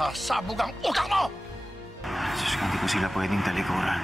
sasabog ang utak mo! Ko, hindi ko sila pwedeng talikuran.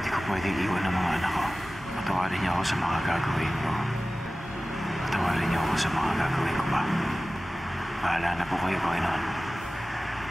Hindi ko pwedeng iwan ang mga anak ko. Patawarin niyo ako sa mga gagawin ko. Patawarin niyo ako sa mga gagawin ko ba? Bahala na po kayo, Panginoon.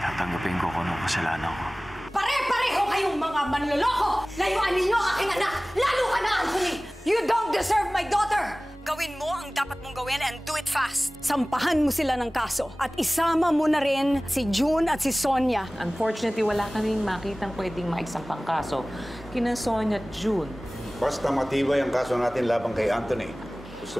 Tatanggapin ko kung anong kasalanan ko. Pare-pareho kayong mga manloloko! Layuan ninyo ang aking anak! Lalo ka na, Anthony! You don't deserve my daughter! Gawin mo ang dapat mong gawin and do it fast. Sampahan mo sila ng kaso at isama mo na rin si June at si Sonia. Unfortunately, wala kaming makitang pwedeng maisampang kaso kina Sonia at June. Basta matibay ang kaso natin labang kay Anthony. Gusto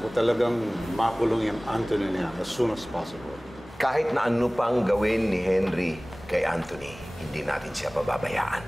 ko talagang makulong yung Anthony niya as soon as possible. Kahit na ano pang gawin ni Henry kay Anthony, hindi natin siya pababayaan.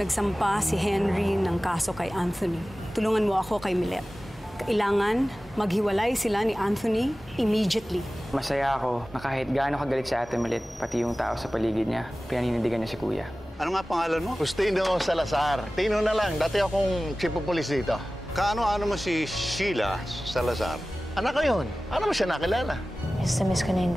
Nagsampa si Henry ng kaso kay Anthony. Tulungan mo ako kay Milet. Kailangan maghiwalay sila ni Anthony immediately. Masaya ako na kahit gaano kagalit si Ate Malit, pati yung tao sa paligid niya, pinanindigan niya si Kuya. Ano nga pangalan mo? Justino Salazar. Tino na lang. Dati akong chief of police dito. Kaano-ano mo si Sheila Salazar? Anak ko yun. Ano mo siya nakilala? Miss na miss ko na yung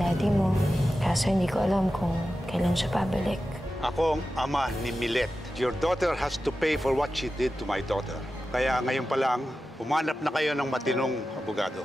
daddy mo. Kaso hindi ko alam kung kailan siya pabalik. Ako ang ama ni Milet. Your daughter has to pay for what she did to my daughter. Kaya ngayon pa lang, umanap na kayo ng matinong abogado.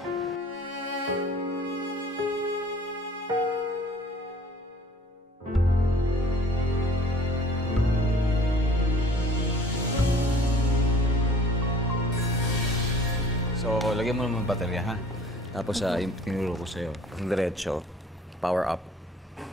So, lagyan mo naman ng baterya, ha? Tapos, ah, yung tinuro ko sa'yo, yung diretso, power up.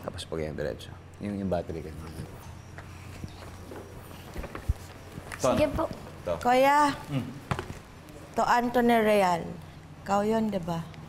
Tapos, pag yung diretso. Yung, yung battery ka. Ton. Sige po. Ito. Kuya, to Anthony Real. Ikaw yun, di ba?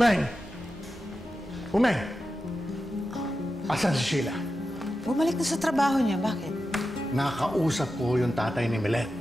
Umeng! Umeng! Asan si Sheila? Bumalik na sa trabaho niya. Bakit? Nakausap ko yung tatay ni Milet.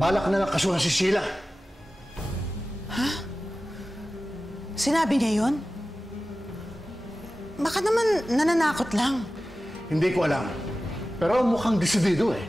Balak na lang kasuhan si Sheila. Sinabi niya yon? Baka naman nananakot lang. Hindi ko alam. Pero mukhang desidido eh.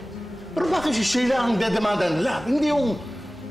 Pero bakit si Sheila ang dedemanda nila? Hindi yung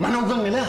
manugang nila.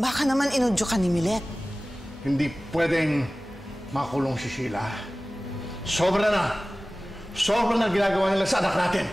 Baka naman inudyo ka ni Milet. Hindi pwedeng makulong si Sheila. Sobra na. Sobra na ginagawa nila sa anak natin.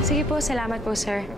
Sige po, salamat po, sir.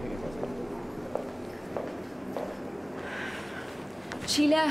Sheila!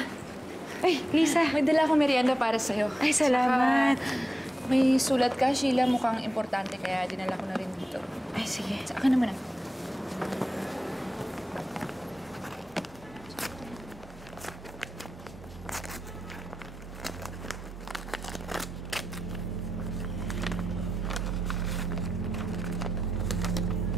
Ay, Lisa, may dala akong merienda para sa'yo. Ay, salamat. Saka, may sulat ka, Sheila. Mukhang importante, kaya dinala ko na rin dito. Ay, sige. Saka naman ah.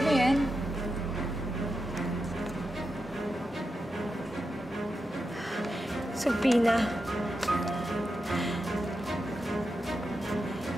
Ano yan?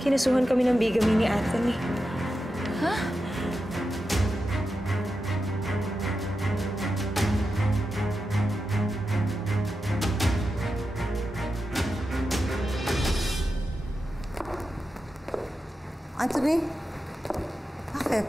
Kinasuhan kami ng bigami ni Anthony. Ha? Anthony? Bakit?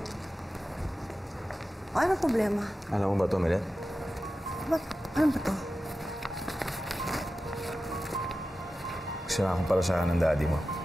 Ano problema? Alam mo ba ito, Milet? Ba't? Ano ba to? Gusto na akong parusahan ng daddy mo.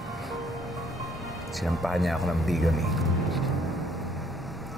Sinampahan niya ako ng bigamy.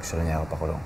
Gusto na niya ako pakulong.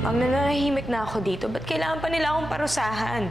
Pag nananahimik na ako dito, ba't kailangan pa nila akong parusahan?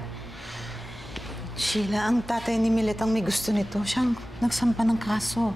Sheila, ang tatay ni Milet ang may gusto nito. Siyang nagsampa ng kaso.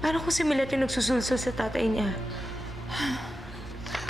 Paano kung si Milet yung nagsusulsol sa tatay niya?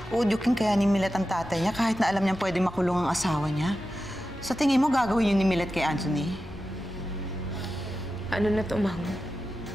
Uudyukin kaya ni Milet ang tatay niya kahit na alam niyang pwede makulong ang asawa niya. Sa tingin mo, gagawin yun ni Milet kay Anthony? Paano na to, Ma'am?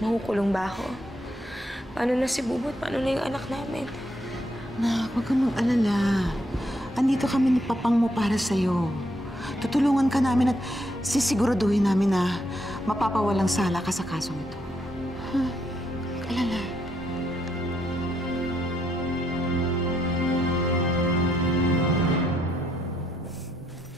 Makukulong ba ako? Paano na si Bubot? Paano na yung anak namin? Nak, huwag kang mag-alala. Andito kami ni Papang mo para sa'yo. Tutulungan ka namin at sisiguraduhin namin na mapapawalang sala ka sa kasong ito.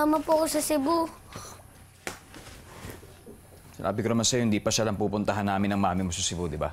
Sama po ako sa Cebu. Sinabi ko naman sa'yo, hindi pa siya lang pupuntahan namin ng mami mo sa Cebu, di ba?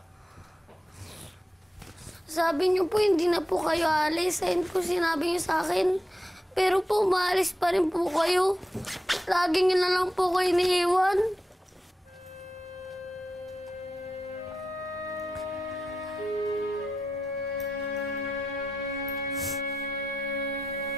Sabi niyo po, hindi na po kayo alis. Ayun po sinabi niyo sa akin. Pero po, maalis pa rin po kayo. Lagi niyo na lang po kayo iniiwan.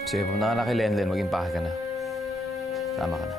Sige, pumunta ka na kay Lenlen, maging pakal ka na. Tama ka na.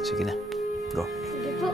Sige na. Go. Sige po.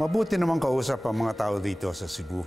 Mabuti naman kausap ang mga tao dito sa Cebu.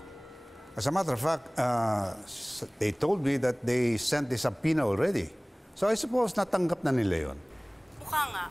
As a matter of fact, uh, they told me that they sent the subpoena already. So I suppose natanggap na nila yon. Mukha nga.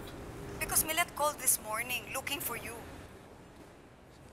Because Milet called this morning looking for you.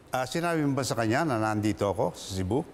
Ah, sinabi mo ba sa kanya na nandito ako sa Cebu?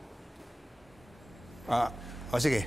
Ah, o sige.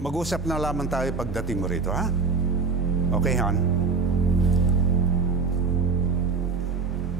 Mag-usap na lamang tayo pagdating mo rito, ha? Okay, Han?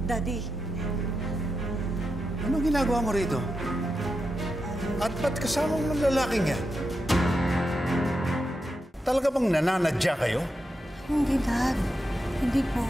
Daddy, Ano ginagawa mo rito? At ba't kasama mo ng lalaking yan? Talaga bang nananadya kayo? Hindi, Dad. Hindi po.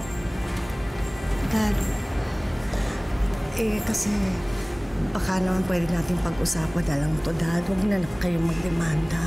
Dad, eh kasi baka naman pwede natin pag-usapan na lang to, Dad. Huwag na lang kayong magdemanda.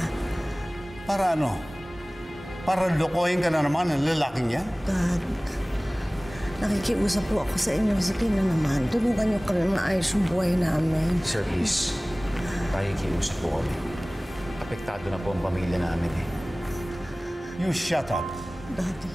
Para ano? Para lokohin ka na naman ng lalaking yan? Dad, nakikiusap po ako sa inyo. Sige na naman. Tulungan niyo kami maayos yung buhay namin. Sir, please. Pakikiusap po kami. Apektado na po ang pamilya namin eh. You shut up. Daddy.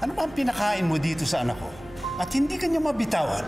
Ano ba ang pinakain mo dito sa anak ko? At hindi kanya mabitawan?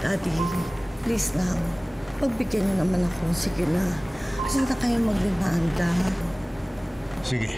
Daddy, please lang. Pagbigyan niyo naman ako. Sige na. Huwag na kayong magdemanda. Sige.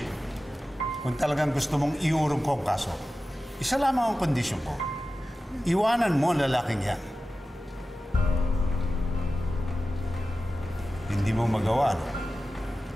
Kung talagang gusto mong iurong ko ang kaso, isa lamang ang kondisyon ko. Iwanan mo ang lalaking yan. Hindi mo magawa, no?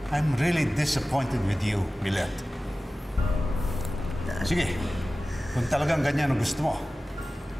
I'm really disappointed with you, Milet. Sige. Kung talagang ganyan ang gusto mo,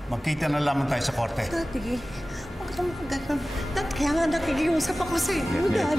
magkita na lamang tayo sa korte. Daddy, huwag kang magagawa. Dad, kaya nga nakikiusap ako sa inyo, Milet, Milet.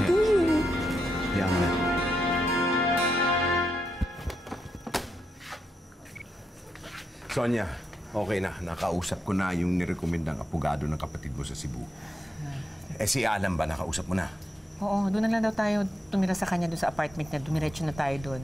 Daddy. Sonia, okay na. Nakausap ko na yung nirekomendang apogado ng kapatid mo sa Cebu. Eh si Alan ba, nakausap mo na? Oo, doon na lang daw tayo tumira sa kanya doon sa apartment niya. Dumiretso na tayo doon.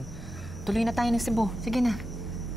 Tuloy na tayo ng Cebu. Sige na.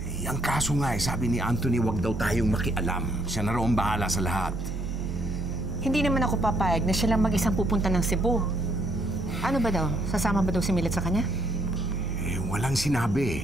Eh, ang kaso nga eh, sabi ni Anthony, wag daw tayong makialam. Siya na ang bahala sa lahat. Hindi naman ako papayag na siya lang mag-isang pupunta ng Cebu. Ano ba daw? Sasama ba daw si Milet sa kanya? Eh, walang sinabi eh.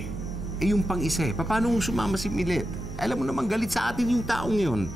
Eh, yung pang-isa eh, paano kung sumama si Milet? Alam mo naman, galit sa atin yung taong yun.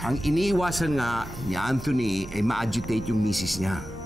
Ang iniiwasan nga ni Anthony ay ma-agitate yung misis niya.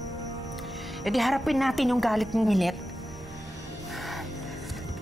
E di harapin natin yung galit ni Milet.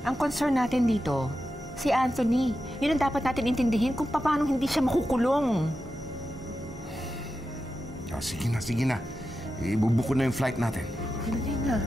Ang concern natin dito, si Anthony. Yun ang dapat natin intindihin kung paano hindi siya makukulong. Oh, sige na, sige na. Ibubuko na yung flight natin. Hindi na.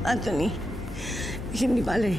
Anthony, hindi bale.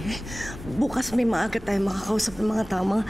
Bukas may maaga tayo makakausap ng mga tamang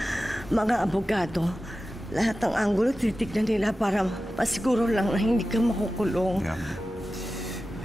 mga abogado. Lahat ng anggulo titignan nila para pasiguro lang na hindi ka makukulong.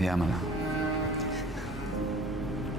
Hayaan mo na.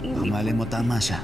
Hindi Malay mo, tama siya.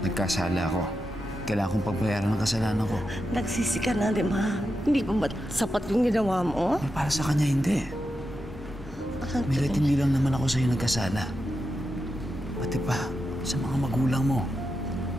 Nagkasala ako. Kailangan kong pagbayaran ng kasalanan ko. Nagsisi ka na, di ba? Hindi ba ba sapat yung ginawa mo? Eh, para sa kanya, hindi. Milet, hindi lang naman ako sa'yo nagkasala. Pati pa, sa mga magulang mo.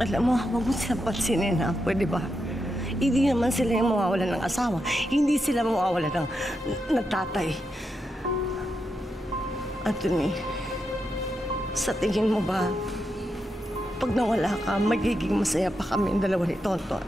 Alam mo, huwag mo silang pansinin, ha? Pwede ba? Hindi naman sila yung mawawalan ng asawa. Hindi sila mawawalan ng, ng tatay. Anthony, sa tingin mo ba, pag nawala ka, magiging masaya pa kami ang dalawa ni Tonton?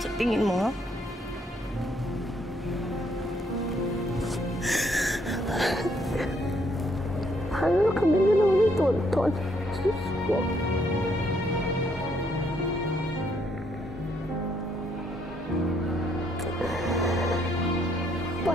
Sa tingin mo? Paano kami dalawa ni Tonton? Diyos ko.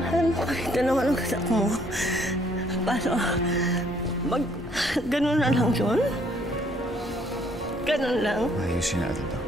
Paano kami dalawa ng anak mo? Paano? Mag... Ganun na lang yun? Ganun lang? Ayusin natin to.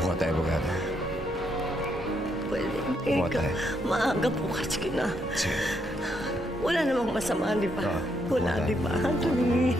Buka tayo, Bogada. Pwede. Buka Ika, tayo. maaga bukas ka na. Sige. Wala namang masama, di ba? Oo. Wala, di ba, Anthony?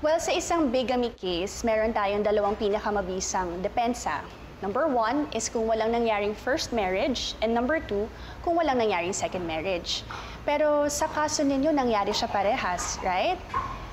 Well, sa isang bigamy case, meron tayong dalawang pinakamabisang depensa. Number one is kung walang nangyaring first marriage, and number two, kung walang nangyaring second marriage. Pero sa kaso ninyo, nangyari siya parehas, right?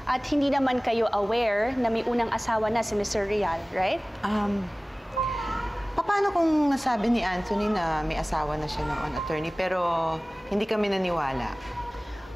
At hindi naman kayo aware na may unang asawa na si Mr. Real, right? Um, paano kung nasabi ni Anthony na may asawa na siya noon, attorney, pero hindi kami naniwala?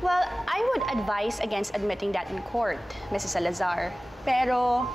Well, I would advise against admitting that in court, Mrs. Salazar. Pero,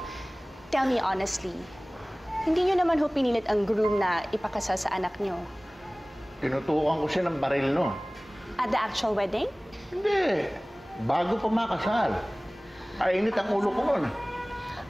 tell me honestly, hindi niyo naman ho pinilit ang groom na ipakasal sa anak niyo. Tinutukan ko siya ng baril no. At the actual wedding? Hindi. Bago pa makasal. Ainit ang ulo ko nun.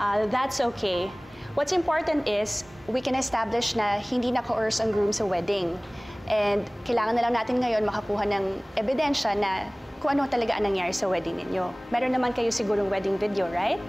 Uh, that's okay. What's important is, we can establish na hindi naka-coerce ang groom sa wedding. And kailangan na lang natin ngayon makakuha ng ebidensya na kung ano talaga ang nangyari sa wedding ninyo. Meron naman kayo sigurong wedding video, right?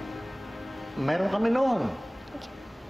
Meron kami noon.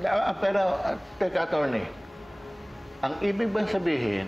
Ah, pero, ah, teka, attorney. Ang ibig bang sabihin,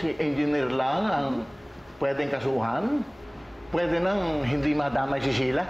si engineer lang ang pwedeng kasuhan? Pwede nang hindi madamay si Sheila?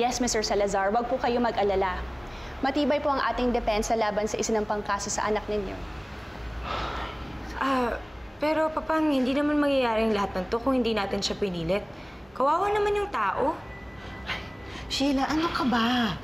Yes, Mr. Salazar, wag po kayo mag-alala. Matibay po ang ating depensa laban sa isinampang kaso sa anak ninyo. Ah, pero papang hindi naman mangyayaring lahat ng to kung hindi natin siya pinilit. Kawawa naman yung tao. Sheila, ano ka ba?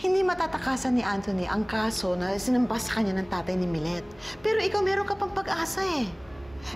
Hindi matatakasan ni Anthony ang kaso na sinampa sa kanya ng tatay ni Milet. Pero ikaw meron ka pang pag-asa eh.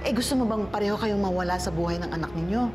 Eh gusto mo bang pareho kayong mawala sa buhay ng anak ninyo?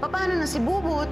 Paano na si Bubot?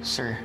Sir,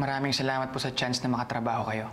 maraming salamat po sa chance na makatrabaho kayo.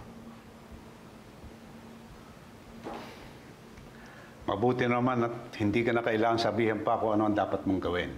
Mabuti naman at hindi ka na kailangan sabihin pa kung ano ang dapat mong gawin.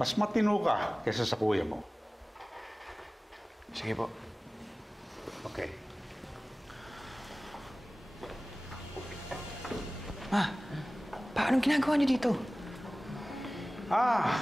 Mas matino ka kaysa sa kuya mo. Sige po. Okay. Ma, paano ginagawa niyo dito? Ah,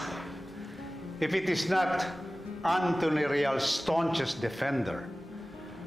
if it is not Anthony Real's staunchest defender,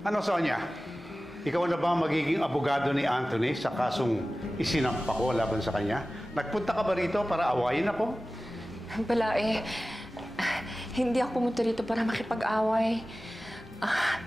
ano Sonia? Ikaw na ba magiging abogado ni Anthony sa kasong isinampa ko laban sa kanya? Nagpunta ka ba rito para awayin ako? Bala eh, hindi ako pumunta dito para makipag-away. Ah,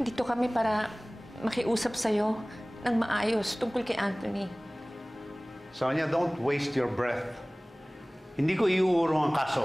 dito kami para makiusap sa'yo ng maayos tungkol kay Anthony. Sonia, don't waste your breath. Hindi ko iuurong ang kaso.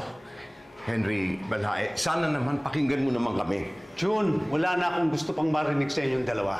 Henry Balae, sana naman pakinggan mo naman kami. June, wala na akong gusto pang marinig sa inyong dalawa.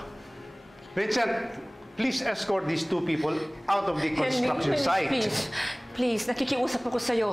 Vincent, please escort these two people out of the construction Henry, site. please, please, nakikiusap ako sa'yo.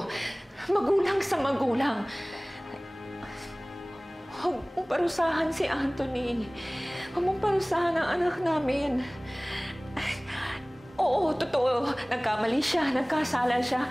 Magulang sa magulang. Huwag mong parusahan si Anthony. Huwag mong parusahan ang anak namin. Oo, totoo. Nagkamali siya, nagkasala siya.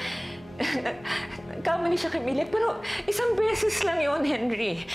Nagkamali siya kay Millet, pero isang beses lang yon Henry.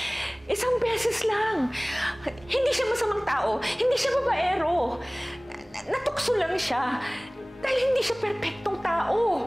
Isang beses lang. Hindi siya masamang tao. Hindi siya babaero. Na- Natukso lang siya. Dahil hindi siya perpektong tao.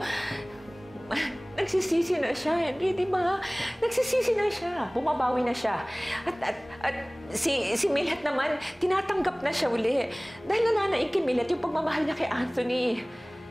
Nagsisisi na siya, Henry, di ba? Nagsisisi na siya. Bumabawi na siya. At, at, at si, si Millet naman, tinatanggap na siya uli. Dahil nananaig kay Millet yung pagmamahal niya kay Anthony.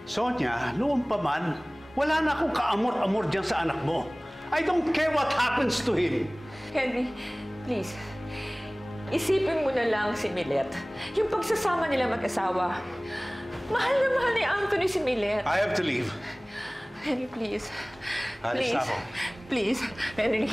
Sonia, noon pa man, wala na akong kaamor-amor dyan sa anak mo. I don't care what happens to him. Henry, please. Isipin mo na lang si Millet. Yung pagsasama nila mag-asawa. Mahal na mahal ni Anthony si Millet. I have to leave. Henry, please. Alis please. na ako. Please. Henry.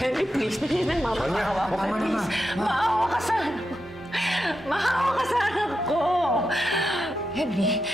Henry, please. Bigyan ng mama. Sonia, Maawa ka, na, please. ma. Maawa ka sa anak ko. Maawa ka sa anak ko. Henry,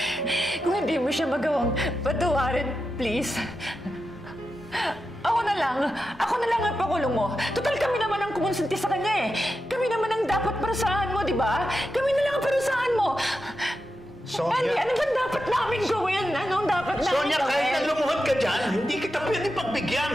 kung hindi mo siya magawang patawarin, please. Ako na lang. Ako na lang ang pakulong mo. Total kami naman ang kumonsulti sa kanya eh. Kami naman ang dapat parusahan mo, di ba? Kami na lang ang parusahan mo. Sonia. Henry, ano ba dapat namin gawin? Anong dapat namin Sonia, gawin? kahit na lumuhod ka dyan, hindi kita pwede pagbigyan.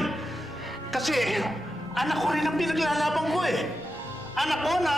Kasi anak ko rin ang pinaglalaban ko eh. Anak ko na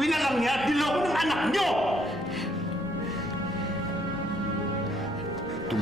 winalang niya at niloko ng anak niyo.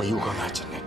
Tumayo ka nga, Janet.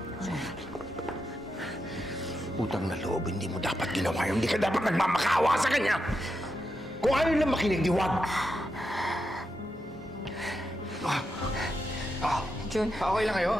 Utang na loob, hindi mo dapat ginawa yun. Hindi ka dapat nagmamakaawa sa kanya. Kung ayaw na makinig, di wag. Jun, okay lang kayo?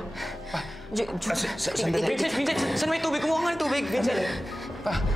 Jun, Jun. sandali. Vincent, Vincent, saan may tubig? Kumuha nga ng tubig, Vincent.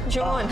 John.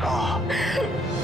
Vincent,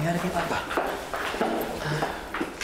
Nangyari kay Papa?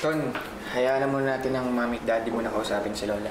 Ton, hayaan na muna natin ang mami at daddy mo na kausapin si Lola.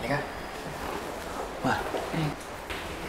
Halika. Ma.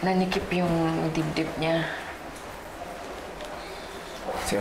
Nanikip yung dibdib niya. Sige.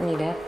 Nilet?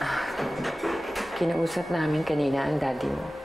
Ah, kinausap namin kanina ang daddy mo.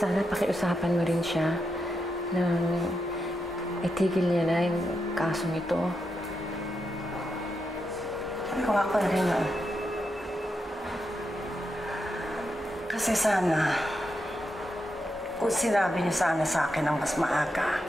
Sana pakiusapan mo rin siya na itigil niya na yung kasong ito. Gawa ko na rin yun. Kasi sana, kung sinabi niyo sana sa akin ng mas maaga,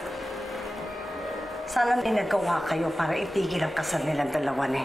sana may nagawa kayo para itigil ang kasal nilang dalawa ni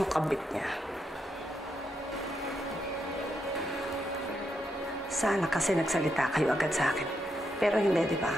ang kabit niya. Sana kasi nagsalita kayo agad sa akin. Pero hindi, di ba?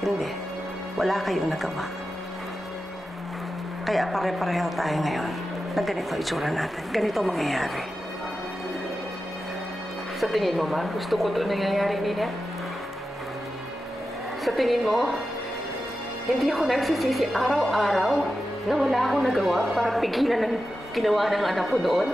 Hindi. Wala kayong nagawa. Kaya pare-pareho tayo ngayon na ganito itsura natin. Ganito ang mangyayari. Sa tingin mo ba, gusto ko ito nangyayari, Nina? Sa tingin mo, hindi ako nagsisisi araw-araw na wala akong nagawa para pigilan ang ginawa ng anak ko doon?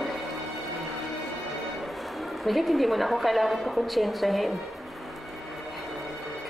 Ngayon, hindi mo na ako kailangan pakonsyensahin.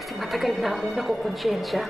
Kasi matagal na akong nakukonsensya.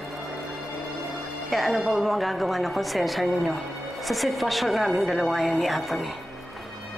Kaya ano ba magagawa ng konsensya ninyo sa sitwasyon namin dalawa yan ni Anthony?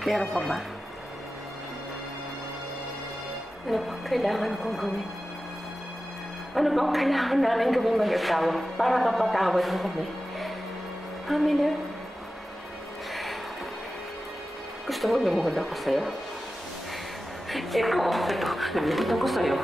Meron pa ba? Ano bang kailangan kong gawin? Ano bang kailangan namin gawin mag-asawa para mapatawad mo kami? Amina, gusto mo lumuhod ako sa'yo? Ito, ito, lumuhod ako sa'yo.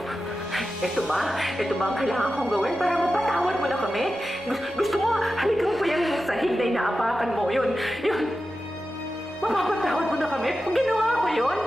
Ito ba? Ito ba ang kailangan kong gawin para mapatawad mo na kami? Gus- Gusto mo, halikan ko yung sahig na inaapakan mo. Yun, yun. Mapapatawad mo na kami? Kung ginawa ko yun,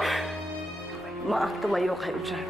Ma, tumayo kayo dyan.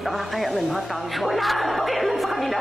Nakakaya may mga tao. Wala akong pakialam sa kanila.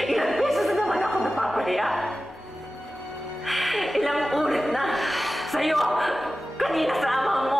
Ilang beses na naman ako napapahiya. Ilang ulit na sa'yo, kanina sa ama mo.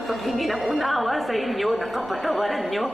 Pagod na ako ng paghingi ng unawa sa inyo, ng kapatawaran nyo.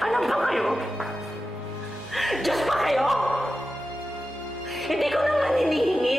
Ano ba kayo? Diyos ba kayo? Hindi ko naman hinihingi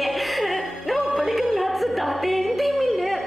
na magbalik ang lahat sa dati. Hindi, Milet.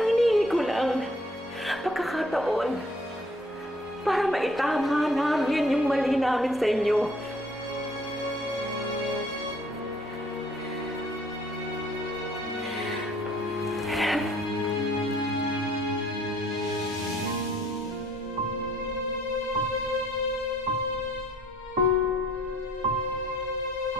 Ang hinihingi ko lang, pagkakataon para maitama namin yung mali namin sa inyo.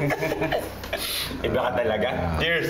Iba ka talaga. Cheers!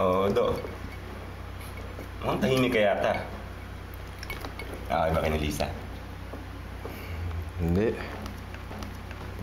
Oo, Do. Mukhang tahimik ka yata. Ah, iba kay ni Lisa. Hindi.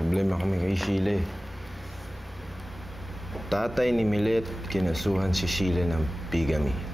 Problema kami kay Sheila eh. Tatay ni Milet, kinasuhan si Sheila ng bigamy.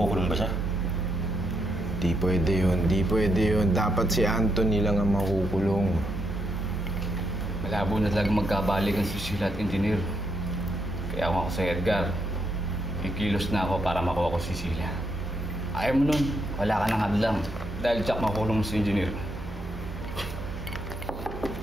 Makukulong ba siya? Di pwede yun, di pwede yun. Dapat si Anthony lang ang makukulong. Malabo na talaga magkabalikan si Sheila at Engineer. Kaya ako ako sa Edgar. Ikilos na ako para makuha ko si Sheila. Ayaw mo nun, wala ka nang hadlang. Dahil tsak makulong mo si Engineer.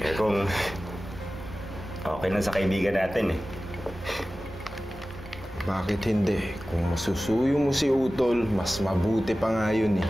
Eh kung okay na sa kaibigan natin eh. Bakit hindi? Kung masusuyo mo si Utol, mas mabuti pa nga yun eh.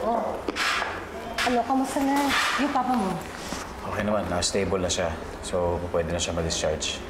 Oh. Ano, kamusta na? Yung papa mo? Okay naman, na-stable na siya. So, pwede na siya ma-discharge.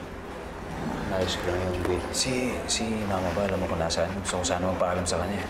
Ayos ko lang yung Will. Si, si mama ba, alam mo kung nasaan? Gusto ko sana magpaalam sa kanya.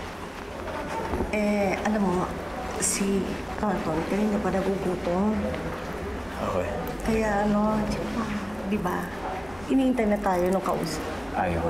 Eh, alam mo, si Tonton kanina pa nagugutom. Okay. Kaya ano, di ba, iniintay na tayo nung kausap. Ayaw.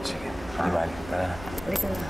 Sige. Di ba? Tara na. Halika na.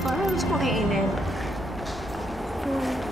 Parang gusto ko kainin. Hmm.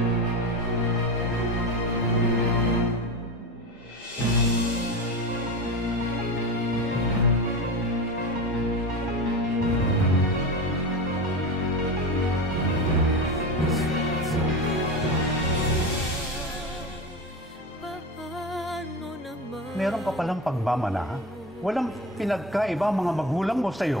Pagmamana. Walang pinagkaiba ang mga magulang mo sa'yo.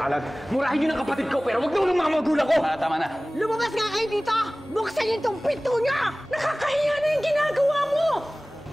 Alan, murahin niyo ng kapatid ko, pero wag daw ng mga magulang ko! Ah, tama na. Lumabas nga kayo dito! Buksan niyo itong pinto niya! Nakakahiya na yung ginagawa mo!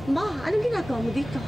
Ma, anong ginagawa mo dito?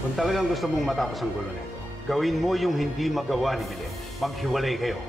Kung talagang gusto mong matapos ang gulo nito, gawin mo yung hindi magawa ni Milet. Maghiwalay kayo.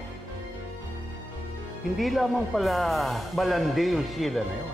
Hindi lamang pala balandi yung Sheila na yun.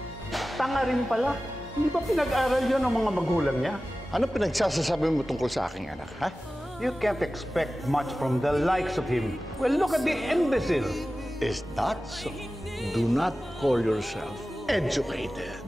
Tanga rin pala. Hindi ba pinag-aral yun ng mga magulang niya? Ano pinagsasasabi mo tungkol sa aking anak, ha? You can't expect much from the likes of him. Well, look at the imbecile. Is that so? Do not call yourself educated.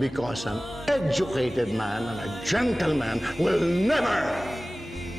Because an educated man and a gentleman will never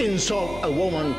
insult a woman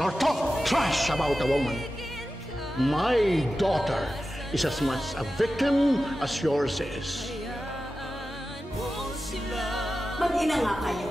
nor talk trash about a woman. My daughter is as much a victim as yours is. Mag-ina nga kayo.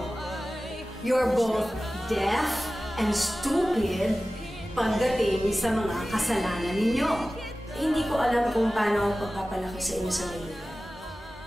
You're both deaf and stupid pagdating sa mga kasalanan ninyo. Hindi ko alam kung paano ako pagpapalaki sa inyo sa Maynila.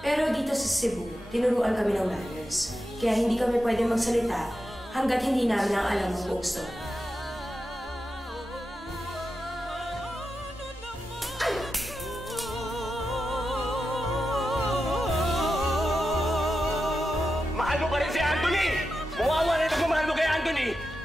Pero dito sa Cebu, tinuruan kami ng manners. Kaya hindi kami pwede magsalita hanggat hindi namin ang alam ang buong.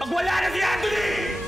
Mahal mo